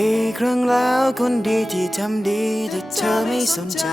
ี่ครั้งแล้วคนดีที่ทำดีแต่เธอไม่สนใจ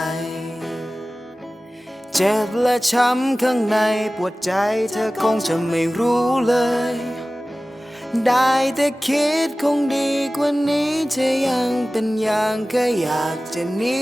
เจ็บและช้ำข้างในปวดใจเธอคงจะไม่รู้เลย ได้แต่คิดคงดีกว่านี้เธอยังเป็นอย่างแค่อยากจะหนี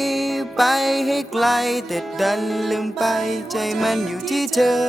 ไปให้ไกล แต่ดันลืมไปใจมันอยู่ที่เธอ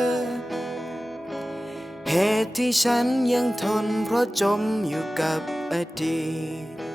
เหตุที่ฉันยังทนเพราะจมอยู่กับอดีต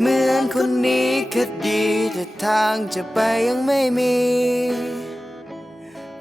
เหมือนคนนี้คดีแต่ทางจะไปยังไม่มี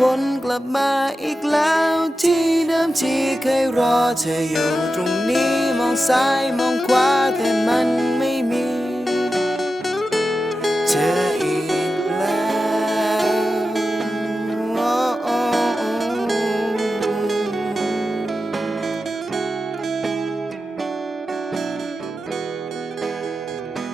วนกลับมาอีกแล้วที่เดิมที่เคยรอเธออยู่ตรงนี้มองซ้ายมองขวาแต่มัน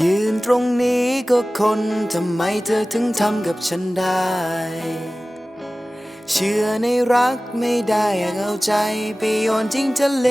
ยืนตรงนี้ก็คนทำไมเธอถึงทำกับฉันได้ เชื่อในรักไม่ได้เอาใจไปโยนทิ้งทะเล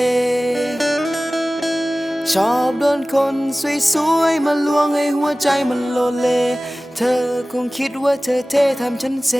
ชอบโดนคนสวยๆมาลวงให้หัวใจมันโลเล เธอคงคิดว่าเธอเท่ทำฉันเซ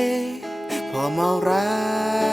พอเมารัก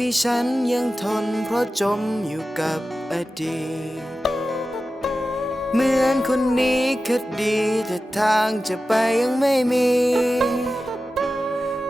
ที่ฉันยังทนเพราะจมอยู่กับอดีต เหมือนคนนี้คดีแต่ทางจะไปยังไม่มี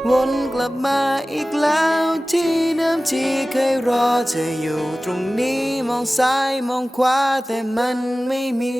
วนกลับมาอีกแล้วที่เดิมที่เคยรอเธออยู่ตรงนี้มองซ้ายมองขวาแต่มันไม่มี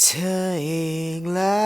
เธออีกแล้ว